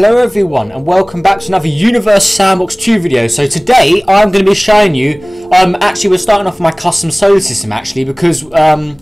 Hello everyone and welcome back to another Universe Sandbox 2 video. So today I'm going to be showing you, um, actually we're starting off my custom solar system actually because um,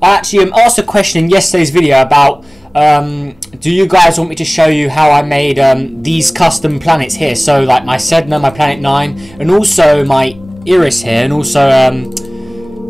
I actually um, asked a question in yesterday's video about um, do you guys want me to show you how I made um, these custom planets here. So like my Sedna, my Planet 9 and also my Iris here and also um,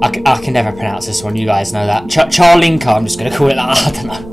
I, I can never pronounce this one, you guys know that. Ch Charlinka, I'm just going to call it that, I don't know.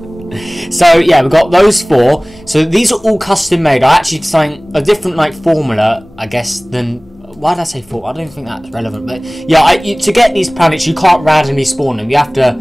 So yeah, we've got those four. So these are all custom made. I actually designed a different like formula, I guess, than why did I say four? I don't think that's relevant, but yeah, I, you, to get these planets, you can't randomly spawn them. You have to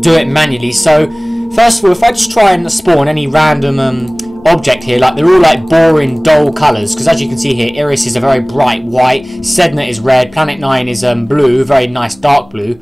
do it manually. So first of all, if I just try and spawn any random um, object here, like they're all like boring, dull colours, because as you can see here, Iris is a very bright white, Sedna is red, Planet Nine is um, blue, very nice dark blue.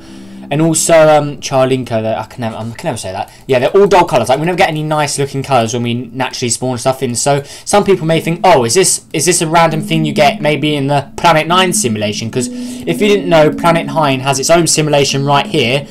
And also um, Charlinka, I can never, I can never say that. Yeah, they're all dull colours. Like we never get any nice looking colours when we naturally spawn stuff in. So some people may think, oh, is this is this a random thing you get maybe in the Planet Nine simulation? Because if you didn't know, Planet Nine has its own simulation right here.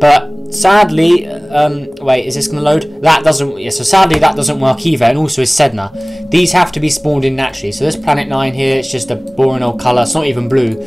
But sadly, um, wait, is this going to load? That doesn't. Yeah, so sadly that doesn't work either. And also is Sedna. These have to be spawned in naturally. So this Planet Nine here, it's just a boring old colour. It's not even blue.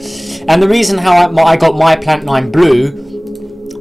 And the reason how I, I got my Planet Nine blue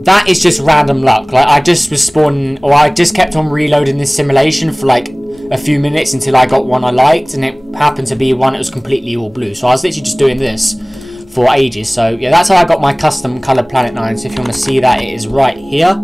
that is just random luck. Like, I just was spawning, or I just kept on reloading this simulation for like a few minutes until I got one I liked, and it happened to be one that was completely all blue. So I was literally just doing this for ages. So yeah, that's how I got my custom color Planet 9. So if you want to see that, it is right here.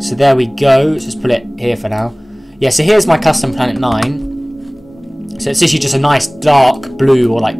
So there we go. Let's just put it here for now. Yeah, so here's my custom Planet 9. So it's actually just a nice dark blue, or like,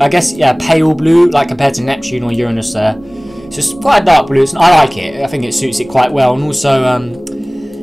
I guess, yeah, pale blue, like compared to Neptune or Uranus there. It's quite a dark blue. It's, I like it. I think it suits it quite well. And also, um,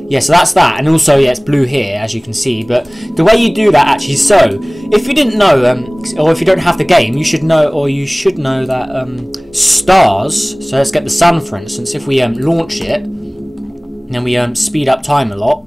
yeah, so that's that. And also, yeah, it's blue here, as you can see. But the way you do that, actually, so, if you didn't know, um, or if you don't have the game, you should know, or you should know that um, stars, so let's get the sun, for instance, if we um, launch it, then we um, speed up time a lot.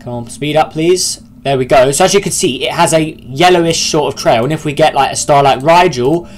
Come on, speed up, please. There we go. So as you can see, it has a yellowish sort of trail. And if we get like a star like Rigel,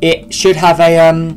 it should have a um,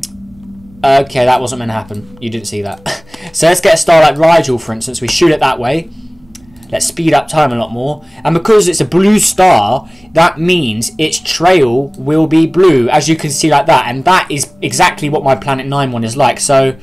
Okay, that wasn't meant to happen. You didn't see that. so let's get a star like Rigel, for instance. We shoot it that way. Let's speed up time a lot more. And because it's a blue star, that means its trail will be blue, as you can see like that. And that is exactly what my Planet 9 one is like. So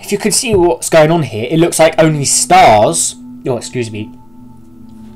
if you can see what's going on here, it looks like only stars, oh, excuse me,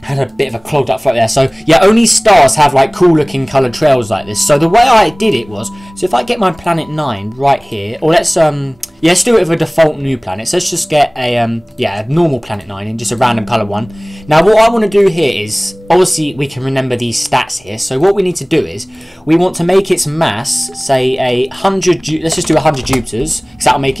had a bit of a clogged up float there. So yeah, only stars have like cool looking coloured trails like this. So the way I did it was, so if I get my planet 9 right here, or let's um yeah, let's do it with a default new planet. So let's just get a um yeah, a normal planet 9 and just a random colour one. Now what I want to do here is obviously we can remember these stats here. So what we need to do is we want to make its mass say a hundred let's just do a hundred Jupiters, because that'll make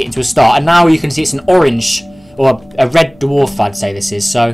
it into a star. And now you can see it's an orange or a, a red dwarf I'd say this is. So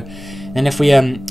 then if we um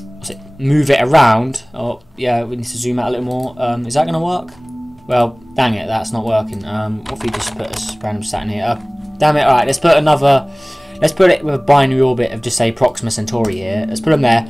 move it around. Oh, yeah, we need to zoom out a little more. Um, is that going to work? Well, dang it, that's not working. Um, what if we just put a random stat in here? Uh, damn it, alright, let's put another... Let's put it with a binary orbit of just say Proxima Centauri here. Let's put them there.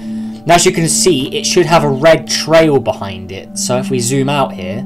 Now, as you can see, it should have a red trail behind it. So if we zoom out here...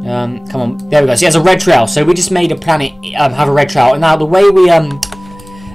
Um, come on, there we go. So it has a red trail. So we just made a planet um, have a red trail. And now the way we um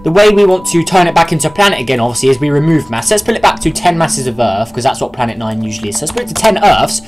the way we want to turn it back into a planet again, obviously, is we remove mass. Let's put it back to 10 masses of Earth, because that's what Planet 9 usually is. So let's put it to 10 Earths.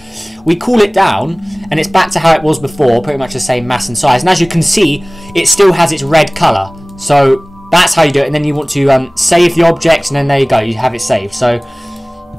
We cool it down, and it's back to how it was before, pretty much the same mass and size. And as you can see, it still has its red colour. So that's how you do it. And then you want to um, save the object, and then there you go, you have it saved. So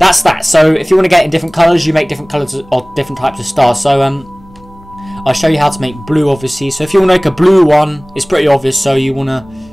that's that. So if you want to get in different colours, you make different colours or different types of stars. So um, I'll show you how to make blue, obviously. So if you want to make a blue one, it's pretty obvious. So you want to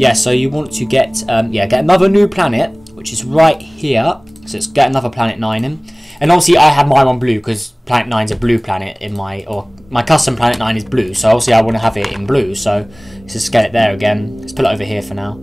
yeah, so you want to get, um, yeah, get another new planet, which is right here. So let's get another Planet 9 in. And obviously I have mine on blue because Planet 9 is a blue planet in my, or my custom Planet 9 is blue. So obviously I want to have it in blue. So let's just get it there again. Let's put it over here for now.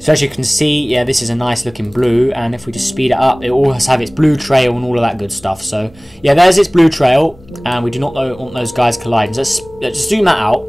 So as you can see, yeah, this is a nice looking blue. And if we just speed it up, it always have its blue trail and all of that good stuff. So yeah, there's its blue trail. And we do not want those guys colliding. So let's, let's zoom that out.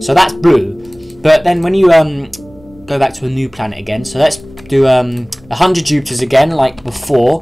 So that's blue. But then when you um go back to a new planet again. So let's do um, 100 Jupiters again, like before.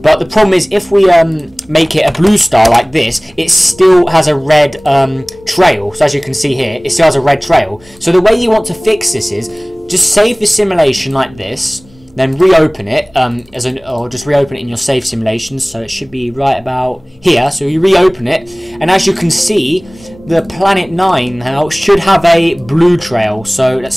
But the problem is, if we um, make it a blue star like this, it still has a red um, trail. So as you can see here, it still has a red trail. So the way you want to fix this is, just save the simulation like this. Then reopen it um, as an or just reopen it in your save simulations. So it should be right about here. So you reopen it and as you can see the planet 9 now should have a blue trail. So let's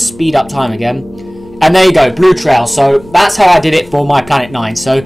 speed up time again. And there you go blue trail. So that's how I did it for my planet 9 so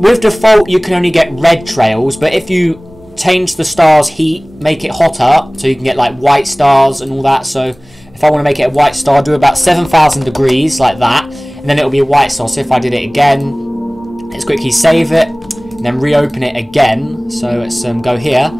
with default you can only get red trails but if you change the stars heat make it hotter so you can get like white stars and all that. So if I want to make it a white star do about 7,000 degrees like that and then it'll be a white sauce. If I did it again, let's quickly save it, and then reopen it again. So let's um, go here,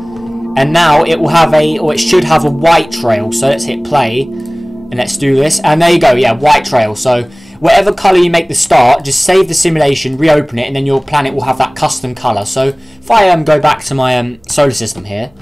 and now it will have a, or it should have a white trail. So let's hit play, and let's do this, and there you go, yeah, white trail. So whatever color you make the start, just save the simulation, reopen it, and then your planet will have that custom color. So if I um, go back to my um, solar system here,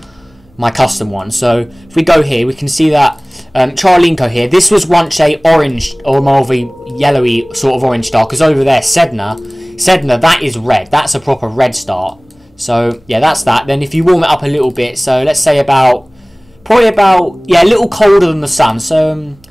my custom one. So if we go here, we can see that um, Charlinko here. This was once a orange or more of a yellowy sort of orange star because over there, Sedna, Sedna, that is red. That's a proper red star. So yeah, that's that. Then if you warm it up a little bit, so let's say about, probably about, yeah, a little colder than the sun. So um,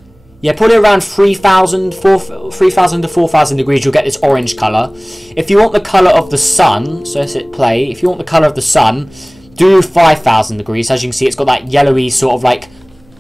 yeah, probably around 3,000 3, 3, to 4,000 degrees, you'll get this orange colour. If you want the colour of the sun, so let's hit play. If you want the colour of the sun, do 5,000 degrees. As you can see, it's got that yellowy sort of like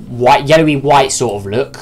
white, yellowy white sort of look.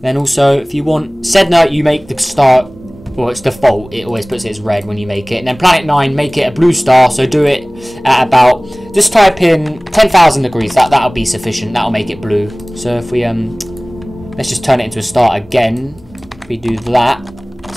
Then also, if you want Sedna, you make the star, well, it's default. It always puts it as red when you make it. And then Planet 9, make it a blue star. So do it at about, just type in 10,000 degrees. That, that'll be sufficient. That'll make it blue. So if we, um, let's just turn it into a star again. If we do that.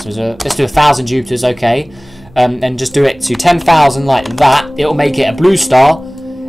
So a, let's do a 1,000 Jupiters, okay. Um, and just do it to 10,000 like that. It'll make it a blue star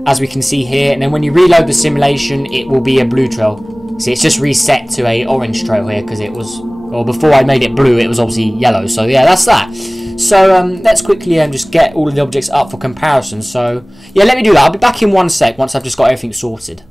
as we can see here. And then when you reload the simulation, it will be a blue trail. See, it's just reset to a orange trail here because it was, or before I made it blue, it was obviously yellow. So yeah, that's that. So um, let's quickly um, just get all of the objects up for comparison. So yeah, let me do that. I'll be back in one sec once I've just got everything sorted.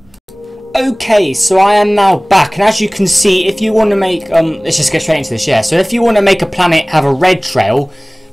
Okay, so I am now back, and as you can see, if you want to make, um, let's just get straight into this, yeah. So if you want to make a planet have a red trail,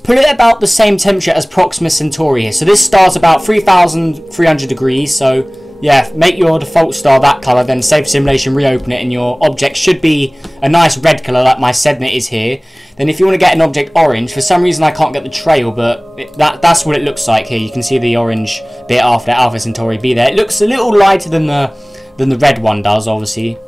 put it about the same temperature as Proxima Centauri here. So this star's about 3,300 degrees, so yeah, make your default star that colour, then save simulation, reopen it, and your object should be a nice red colour like my Sedna is here. Then if you want to get an object orange, for some reason I can't get the trail, but it, that that's what it looks like here. You can see the orange bit after Alpha Centauri B there. It looks a little lighter than the than the red one does, obviously.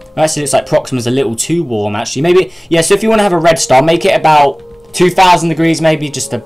Actually, looks like Proxima's a little too warm, actually. Maybe, yeah, so if you want to have a red star, make it about 2,000 degrees maybe, just to,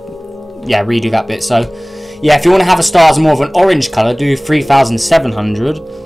yeah, redo that bit. So, yeah, if you want to have a star as more of an orange colour, do 3,700.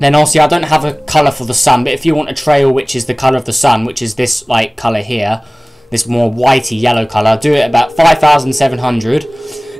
Then obviously I don't have a colour for the sun, but if you want a trail which is the colour of the sun, which is this like colour here, this more whitey yellow colour, do it about 5,700.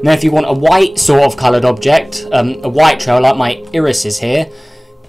Now if you want a white sort of coloured object, um, a white trail like my iris is here,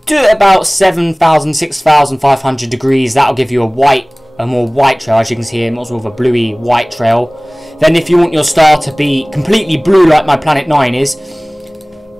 do it about 7,000, 6,500 degrees. That'll give you a white a more white trail, as you can see here, more sort of a bluey white trail. Then if you want your star to be completely blue like my Planet 9 is,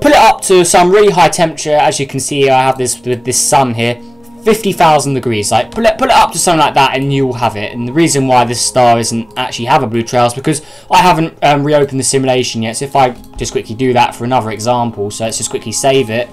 put it up to some really high temperature, as you can see I have this with this sun here, 50,000 degrees, like put it, put it up to something like that and you'll have it. And the reason why this star isn't actually have a blue trail is because I haven't um, reopened the simulation yet. So if I just quickly do that for another example, so let's just quickly save it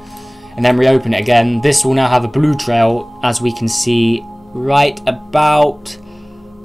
and then reopen it again, this will now have a blue trail as we can see right about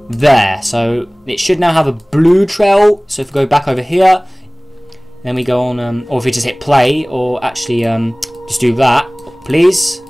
there. So it should now have a blue trail. So if we go back over here, then we go on, um, or if we just hit play, or actually um, just do that, please.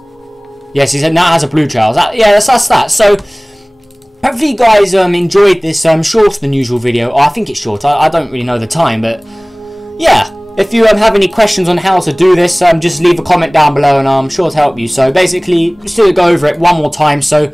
Yes, he said now has a blue trail. That, yeah, that's, that's that. So hopefully you guys um, enjoyed this um, shorter than usual video. Oh, I think it's short. I, I don't really know the time, but yeah. If you um, have any questions on how to do this, um, just leave a comment down below and I'm sure to help you. So basically, just to go over it one more time. So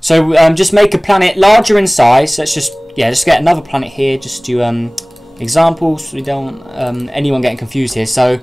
so um, just make a planet larger in size. Let's just, yeah, just get another planet here just to um, examples. We don't um, anyone getting confused here. So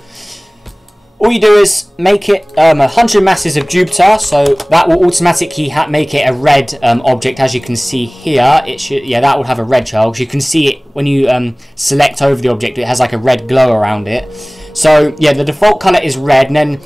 all you do is make it um, 100 masses of Jupiter. So that will automatically make it a red um, object. As you can see here, it should, yeah, that will have a red child. You can see it when you um, select over the object. It has like a red glow around it. So yeah, the default color is red, and then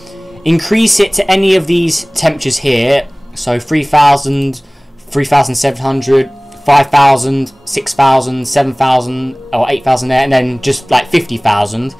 increase it to any of these temperatures here so 3,000, 3,700, 5,000, 6,000, 7,000, or 8,000 there, and then just like 50,000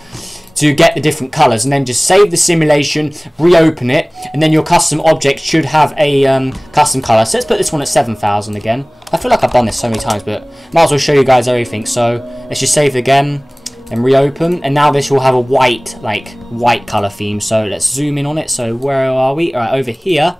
to get the different colors and then just save the simulation reopen it and then your custom object should have a um, custom color so let's put this one at 7000 again. I feel like I've done this so many times but might as well show you guys everything so let's just save again and reopen. And now this will have a white like white color theme. So let's zoom in on it. So where are we? All right over here.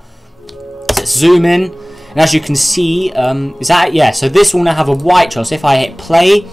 Let's zoom in. And as you can see um, is that yeah so this will now have a white trail so if I hit play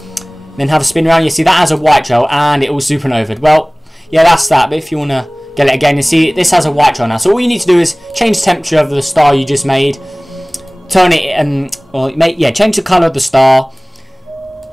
then have a spin around you see that has a white trail and it all supernova well yeah that's that but if you want to get it again you see this has a white trail now so all you need to do is change the temperature of the star you just made turn it and um, well make yeah change the color of the star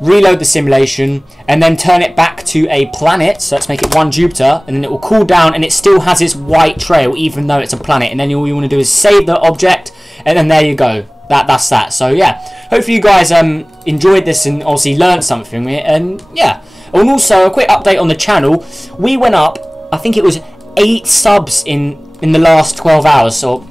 reload the simulation, and then turn it back to a planet. So let's make it one Jupiter, and then it will cool down, and it still has its white trail, even though it's a planet. And then all you want to do is save the object, and then there you go. That that's that. So yeah, hopefully you guys um enjoyed this and obviously learned something. And yeah, and also a quick update on the channel. We went up. I think it was eight subs in in the last 12 hours, or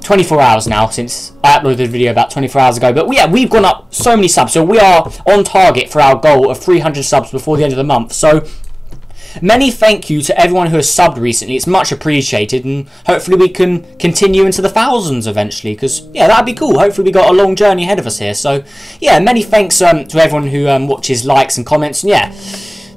24 hours now, since I uploaded the video about 24 hours ago. But yeah, we've gone up so many subs, so we are on target for our goal of 300 subs before the end of the month. So many thank you to everyone who has subbed recently. It's much appreciated, and hopefully we can continue into the thousands eventually. Because yeah, that'd be cool. Hopefully we got a long journey ahead of us here. So yeah, many thanks um, to everyone who um, watches, likes, and comments. And yeah,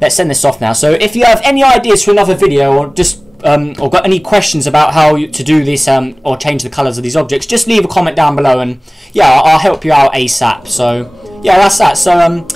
let's send this off now. So if you have any ideas for another video, or just um, or got any questions about how to do this um, or change the colours of these objects, just leave a comment down below and yeah, I'll, help you out ASAP. So yeah, that's that. So um,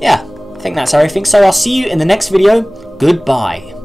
yeah, I think that's everything. So I'll see you in the next video. Goodbye.